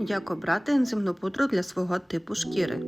Як обрати ензимну пудру для свого типу шкіри?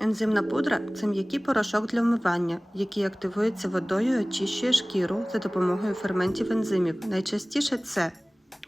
Ензимна пудра це м'який порошок для вмивання, який активується водою і очищує шкіру за допомогою ферментів ензимів. Найчастіше це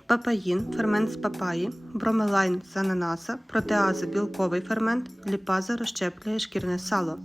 папаїн, фермент з папаї, бромелайн з ананаса, протеаза білковий фермент, ліпаза розщеплює шкірне сало.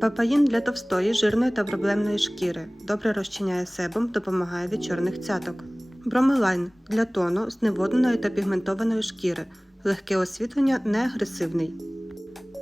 Папаїн для товстої, жирної та проблемної шкіри. Добре розчиняє себум, допомагає від чорних цяток. Бромелайн для тону, зневодненої та пігментованої шкіри. Легке освітлення, не агресивний.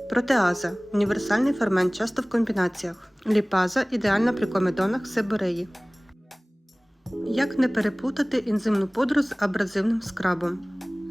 Протеаза універсальний фермент часто в комбінаціях. Ліпаза ідеальна при комедонах себореї. Як не переплутати ензимну пудру з абразивним скрабом?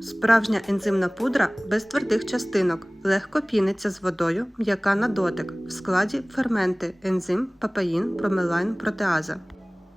Справжня ензимна пудра без твердих частинок, легко піниться з водою, м'яка на дотик, в складі ферменти, ензим, папаїн, промелайн, протеаза.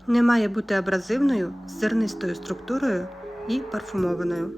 Не має бути абразивною, з зернистою структурою і парфумованою.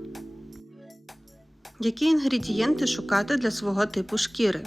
Які інгредієнти шукати для свого типу шкіри?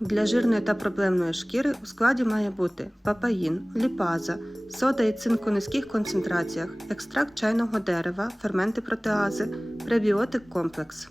Для жирної та проблемної шкіри у складі має бути папаїн, ліпаза, сода і цинк у низьких концентраціях, екстракт чайного дерева, ферменти протеази, пребіотик комплекс.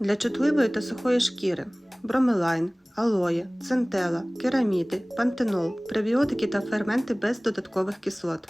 Для чутливої та сухої шкіри бромелайн, алоє, центела, кераміди, пантенол, пребіотики та ферменти без додаткових кислот.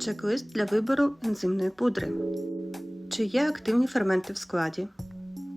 Чек-лист для вибору ензимної пудри. Чи є активні ферменти в складі?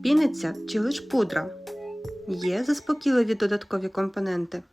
Піниться чи лиш пудра? Є заспокійливі додаткові компоненти.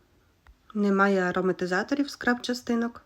Немає ароматизаторів скраб частинок.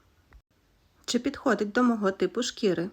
Чи підходить до мого типу шкіри?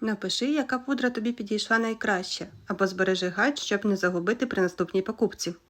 Напиши, яка пудра тобі підійшла найкраще, або збережи гайд, щоб не загубити при наступній покупці.